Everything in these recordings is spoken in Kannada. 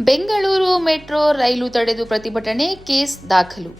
ಬೆಂಗಳೂರು ಮೆಟ್ರೋ ರೈಲು ತಡೆದು ಪ್ರತಿಭಟನೆ ಕೇಸ್ ದಾಖಲು.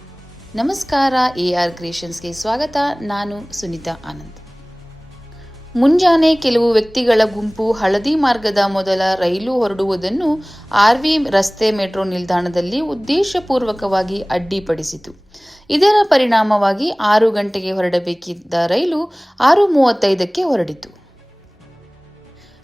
ನಮಸ್ಕಾರ, ಎ ಆರ್ ಕ್ರಿಯೇಷನ್ಸ್ಗೆ ಸ್ವಾಗತ. ನಾನು ಸುನಿತಾ ಆನಂದ್. ಮುಂಜಾನೆ ಕೆಲವು ವ್ಯಕ್ತಿಗಳ ಗುಂಪು ಹಳದಿ ಮಾರ್ಗದ ಮೊದಲ ರೈಲು ಹೊರಡುವುದನ್ನು ಆರ್ವಿ ರಸ್ತೆ ಮೆಟ್ರೋ ನಿಲ್ದಾಣದಲ್ಲಿ ಉದ್ದೇಶಪೂರ್ವಕವಾಗಿ ಅಡ್ಡಿಪಡಿಸಿತು. ಇದರ ಪರಿಣಾಮವಾಗಿ ಆರು ಗಂಟೆಗೆ ಹೊರಡಬೇಕಿದ್ದ ರೈಲು ಆರು ಮೂವತ್ತೈದಕ್ಕೆ ಹೊರಡಿತು.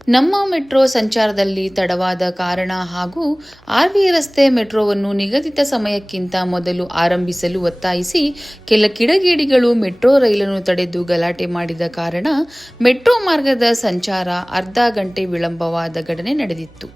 ನಮ್ಮ ಮೆಟ್ರೋ ಸಂಚಾರದಲ್ಲಿ ತಡವಾದ ಕಾರಣ ಹಾಗೂ ಆರ್ವಿ ರಸ್ತೆ ಮೆಟ್ರೋವನ್ನು ನಿಗದಿತ ಸಮಯಕ್ಕಿಂತ ಮೊದಲು ಆರಂಭಿಸಲು ಒತ್ತಾಯಿಸಿ ಕೆಲ ಕಿಡಗೇಡಿಗಳು ಮೆಟ್ರೋ ರೈಲನ್ನು ತಡೆದು ಗಲಾಟೆ ಮಾಡಿದ ಕಾರಣ ಮೆಟ್ರೋ ಮಾರ್ಗದ ಸಂಚಾರ ಅರ್ಧ ಗಂಟೆ ವಿಳಂಬವಾದ ಘಟನೆ ನಡೆದಿತ್ತು.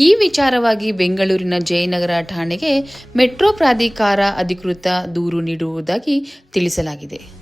ಈ ವಿಚಾರವಾಗಿ ಬೆಂಗಳೂರಿನ ಜಯನಗರ ಠಾಣೆಗೆ ಮೆಟ್ರೋ ಪ್ರಾಧಿಕಾರ ಅಧಿಕೃತ ದೂರು ನೀಡುವುದಾಗಿ ತಿಳಿಸಲಾಗಿದೆ.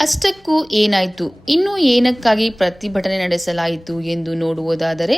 ಅಷ್ಟಕ್ಕೂ ಏನಾಯಿತು? ಇನ್ನು ಏನಕ್ಕಾಗಿ ಪ್ರತಿಭಟನೆ ನಡೆಸಲಾಯಿತು ಎಂದು ನೋಡುವುದಾದರೆ,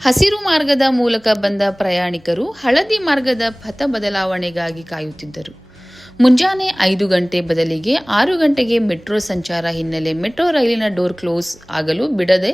ಹಸಿರು ಮಾರ್ಗದ ಮೂಲಕ ಬಂದ ಪ್ರಯಾಣಿಕರು ಹಳದಿ ಮಾರ್ಗದ ಪಥ ಬದಲಾವಣೆಗಾಗಿ ಕಾಯುತ್ತಿದ್ದರು. ಮುಂಜಾನೆ ಐದು ಗಂಟೆ ಬದಲಿಗೆ ಆರು ಗಂಟೆಗೆ ಮೆಟ್ರೋ ಸಂಚಾರ ಹಿನ್ನೆಲೆ ಮೆಟ್ರೋ ರೈಲಿನ ಡೋರ್ ಕ್ಲೋಸ್ ಆಗಲು ಬಿಡದೆ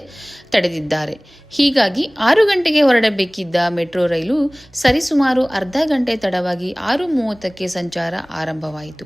ತಡೆದಿದ್ದಾರೆ. ಹೀಗಾಗಿ ಆರು ಗಂಟೆಗೆ ಹೊರಡಬೇಕಿದ್ದ ಮೆಟ್ರೋ ರೈಲು ಸರಿಸುಮಾರು ಅರ್ಧ ಗಂಟೆ ತಡವಾಗಿ ಆರು ಮೂವತ್ತಕ್ಕೆ ಸಂಚಾರ ಆರಂಭವಾಯಿತು.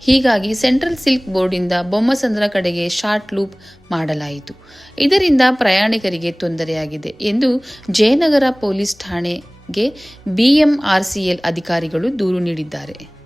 ಹೀಗಾಗಿ ಸೆಂಟ್ರಲ್ ಸಿಲ್ಕ್ ಬೋರ್ಡಿಂದ ಬೊಮ್ಮಸಂದ್ರ ಕಡೆಗೆ ಶಾರ್ಟ್ ಲೂಪ್ ಮಾಡಲಾಯಿತು. ಇದರಿಂದ ಪ್ರಯಾಣಿಕರಿಗೆ ತೊಂದರೆಯಾಗಿದೆ ಎಂದು ಜಯನಗರ ಪೊಲೀಸ್ ಠಾಣೆಗೆ ಬಿಎಂಆರ್ಸಿಎಲ್ ಅಧಿಕಾರಿಗಳು ದೂರು ನೀಡಿದ್ದಾರೆ.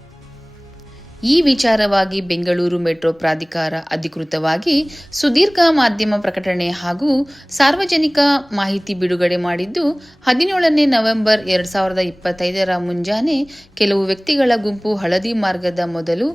ಈ ವಿಚಾರವಾಗಿ ಬೆಂಗಳೂರು ಮೆಟ್ರೋ ಪ್ರಾಧಿಕಾರ ಅಧಿಕೃತವಾಗಿ ಸುದೀರ್ಘ ಮಾಧ್ಯಮ ಪ್ರಕಟಣೆ ಹಾಗೂ ಸಾರ್ವಜನಿಕ ಮಾಹಿತಿ ಬಿಡುಗಡೆ ಮಾಡಿದ್ದು, ಹದಿನೇಳನೇ ನವೆಂಬರ್ ಎರಡ್ ಸಾವಿರದ ಇಪ್ಪತ್ತೈದರ ಮುಂಜಾನೆ ಕೆಲವು ವ್ಯಕ್ತಿಗಳ ಗುಂಪು ಹಳದಿ ಮಾರ್ಗದ ಮೊದಲು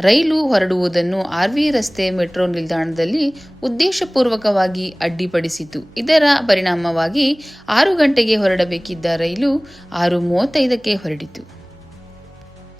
ರೈಲು ಹೊರಡುವುದನ್ನು ಆರ್ವಿ ರಸ್ತೆ ಮೆಟ್ರೋ ನಿಲ್ದಾಣದಲ್ಲಿ ಉದ್ದೇಶಪೂರ್ವಕವಾಗಿ ಅಡ್ಡಿಪಡಿಸಿತು ಇದರ ಪರಿಣಾಮವಾಗಿ ಆರು ಗಂಟೆಗೆ ಹೊರಡಬೇಕಿದ್ದ ರೈಲು ಆರು ಮೂವತ್ತೈದಕ್ಕೆ ಹೊರಡಿತು.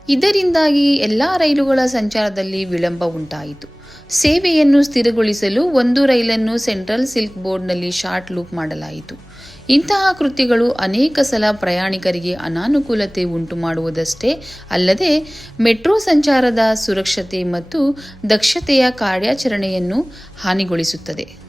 ಇದರಿಂದಾಗಿ ಎಲ್ಲ ರೈಲುಗಳ ಸಂಚಾರದಲ್ಲಿ ವಿಳಂಬ ಉಂಟಾಯಿತು. ಸೇವೆಯನ್ನು ಸ್ಥಿರಗೊಳಿಸಲು ಒಂದು ರೈಲನ್ನು ಸೆಂಟ್ರಲ್ ಸಿಲ್ಕ್ ಬೋರ್ಡ್ನಲ್ಲಿ ಶಾರ್ಟ್ ಲೂಪ್ ಮಾಡಲಾಯಿತು. ಇಂತಹ ಕೃತ್ಯಗಳು ಅನೇಕ ಸಲ ಪ್ರಯಾಣಿಕರಿಗೆ ಅನಾನುಕೂಲತೆ ಉಂಟು ಮಾಡುವುದಷ್ಟೇ ಅಲ್ಲದೆ ಮೆಟ್ರೋ ಸಂಚಾರದ ಸುರಕ್ಷತೆ ಮತ್ತು ದಕ್ಷತೆಯ ಕಾರ್ಯಾಚರಣೆಯನ್ನು ಹಾನಿಗೊಳಿಸುತ್ತದೆ.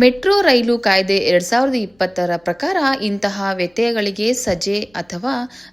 ಮೆಟ್ರೋ ರೈಲು ಕಾಯ್ದೆ ಎರಡ್ ಸಾವಿರದ ಇಪ್ಪತ್ತರ ಪ್ರಕಾರ ಇಂತಹ ವ್ಯತ್ಯಯಗಳಿಗೆ ಸಜೆ ಅಥವಾ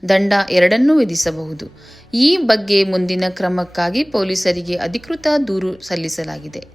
ದಂಡ ಎರಡನ್ನೂ ವಿಧಿಸಬಹುದು. ಈ ಬಗ್ಗೆ ಮುಂದಿನ ಕ್ರಮಕ್ಕಾಗಿ ಪೊಲೀಸರಿಗೆ ಅಧಿಕೃತ ದೂರು ಸಲ್ಲಿಸಲಾಗಿದೆ.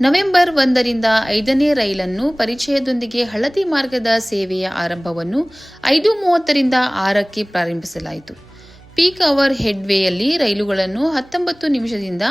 ನವೆಂಬರ್ ಒಂದರಿಂದ ಐದನೇ ರೈಲನ್ನು ಪರಿಚಯದೊಂದಿಗೆ ಹಳದಿ ಮಾರ್ಗದ ಸೇವೆಯ ಆರಂಭವನ್ನು ಐದು ಮೂವತ್ತರಿಂದ ಆರಕ್ಕೆ ಪ್ರಾರಂಭಿಸಲಾಯಿತು. ಪೀಕ್ ಅವರ್ ಹೆಡ್ವೇಯಲ್ಲಿ ರೈಲುಗಳನ್ನು ಹತ್ತೊಂಬತ್ತು ನಿಮಿಷದಿಂದ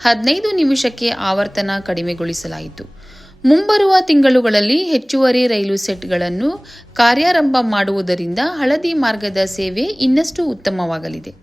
ಹದಿನೈದು ನಿಮಿಷಕ್ಕೆ ಆವರ್ತನ ಕಡಿಮೆಗೊಳಿಸಲಾಯಿತು. ಮುಂಬರುವ ತಿಂಗಳುಗಳಲ್ಲಿ ಹೆಚ್ಚುವರಿ ರೈಲು ಸೆಟ್ಗಳನ್ನು ಕಾರ್ಯಾರಂಭ ಮಾಡುವುದರಿಂದ ಹಳದಿ ಮಾರ್ಗದ ಸೇವೆ ಇನ್ನಷ್ಟು ಉತ್ತಮವಾಗಲಿದೆ.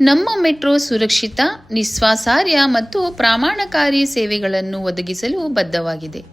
ನಮ್ಮ ಮೆಟ್ರೋ ಸುರಕ್ಷಿತ, ನಿಸ್ವಾಸಾರ್ಯ ಮತ್ತು ಪ್ರಾಮಾಣಕಾರಿ ಸೇವೆಗಳನ್ನು ಒದಗಿಸಲು ಬದ್ಧವಾಗಿದೆ.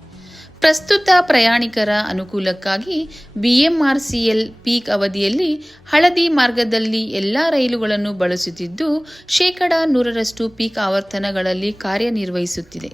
ಪ್ರಸ್ತುತ ಪ್ರಯಾಣಿಕರ ಅನುಕೂಲಕ್ಕಾಗಿ ಬಿಎಂಆರ್ಸಿಎಲ್ ಪೀಕ್ ಅವಧಿಯಲ್ಲಿ ಹಳದಿ ಮಾರ್ಗದಲ್ಲಿ ಎಲ್ಲ ರೈಲುಗಳನ್ನು ಬಳಸುತ್ತಿದ್ದು, ಶೇಕಡ ನೂರರಷ್ಟು ಪೀಕ್ ಆವರ್ತನಗಳಲ್ಲಿ ಕಾರ್ಯನಿರ್ವಹಿಸುತ್ತಿದೆ.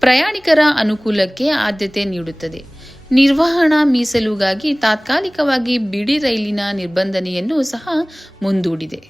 ಪ್ರಯಾಣಿಕರ ಅನುಕೂಲಕ್ಕೆ ಆದ್ಯತೆ ನೀಡುತ್ತದೆ. ನಿರ್ವಹಣಾ ಮೀಸಲುಗಾಗಿ ತಾತ್ಕಾಲಿಕವಾಗಿ ಬಿಡಿ ರೈಲಿನ ನಿರ್ಬಂಧನೆಯನ್ನು ಸಹ ಮುಂದೂಡಿದೆ.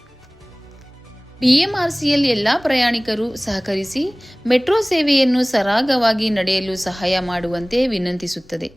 ಬಿಎಂಆರ್ಸಿಎಲ್ ಎಲ್ಲ ಪ್ರಯಾಣಿಕರು ಸಹಕರಿಸಿ ಮೆಟ್ರೋ ಸೇವೆಯನ್ನು ಸರಾಗವಾಗಿ ನಡೆಯಲು ಸಹಾಯ ಮಾಡುವಂತೆ ವಿನಂತಿಸುತ್ತದೆ.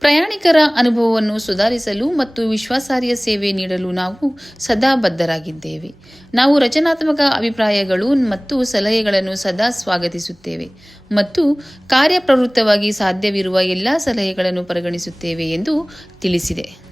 ಪ್ರಯಾಣಿಕರ ಅನುಭವವನ್ನು ಸುಧಾರಿಸಲು ಮತ್ತು ವಿಶ್ವಾಸಾರ್ಹ ಸೇವೆ ನೀಡಲು ನಾವು ಸದಾ ಬದ್ಧರಾಗಿದ್ದೇವೆ. ನಾವು ರಚನಾತ್ಮಕ ಅಭಿಪ್ರಾಯಗಳು ಮತ್ತು ಸಲಹೆಗಳನ್ನು ಸದಾ ಸ್ವಾಗತಿಸುತ್ತೇವೆ ಮತ್ತು ಕಾರ್ಯಪ್ರವೃತ್ತವಾಗಿ ಸಾಧ್ಯವಿರುವ ಎಲ್ಲ ಸಲಹೆಗಳನ್ನು ಪರಿಗಣಿಸುತ್ತೇವೆ ಎಂದು ತಿಳಿಸಿದೆ.